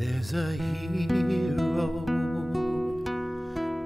There's a hero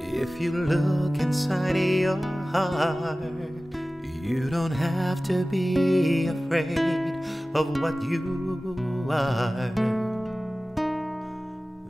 if you look inside your heart. You don't have to be afraid of what you are.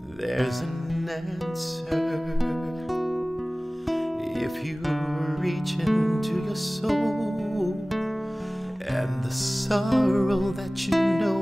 There's an answer if you reach into your soul and the sorrow that you know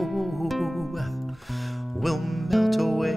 will melt away.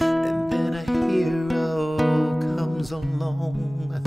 And then a hero comes along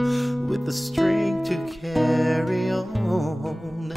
with the strength to carry on,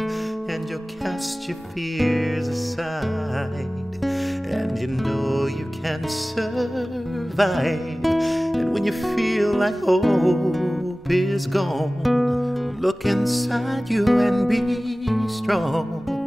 and you'll cast your fears aside, and you know you can survive. And when you feel like hope is gone, look inside you and be strong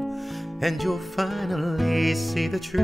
and you'll finally see the truth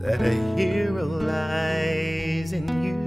that a hero lies in you.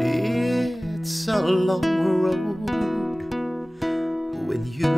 It's a long road when you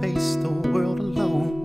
face the world alone.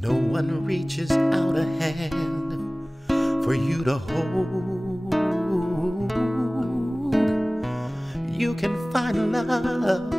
No one reaches out a hand for you to hold you can find love.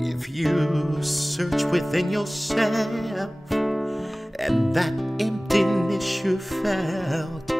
If you search within yourself and that emptiness you felt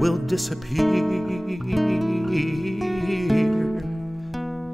will disappear.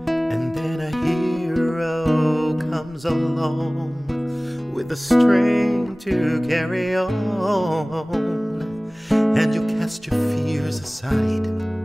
And then a hero comes along with the strength to carry on. And you cast your fears aside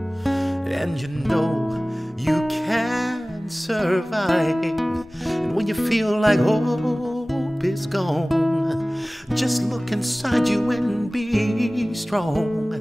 and you know you can survive. And when you feel like hope is gone, just look inside you and be strong.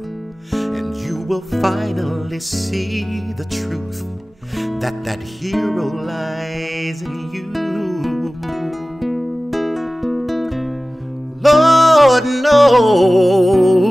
And you will finally see the truth that that hero lies in you. Lord knows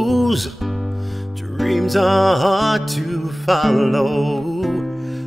dreams are hard to follow,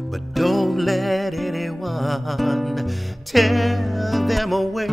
but don't let anyone tear them away.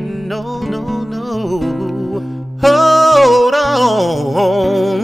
No, no, no. Hold on,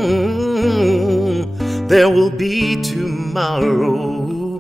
there will be tomorrow.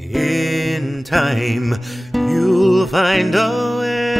In time, you'll find a way.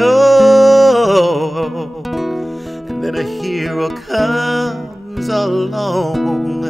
Oh, and then a hero comes along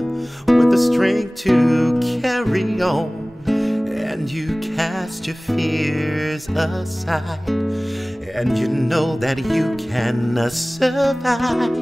with the strength to carry on. And you cast your fears aside, and you know that you can survive.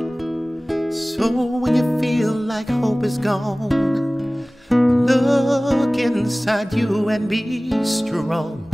So when you feel like hope is gone, look inside you and be strong.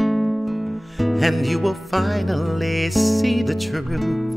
And you will finally see the truth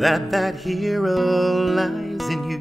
that that hero lies in you.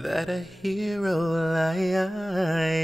That a hero lies